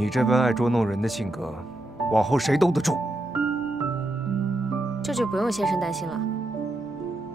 你这般爱捉弄人的性格，往后谁兜得住？这就不用先生担心了。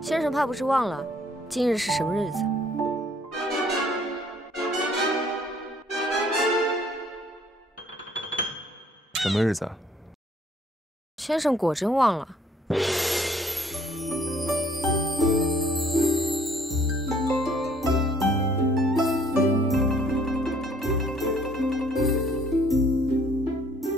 先生怕不是忘了今日是什么日子？什么日子？先生果真忘了。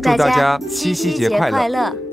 祝大家七夕节快乐！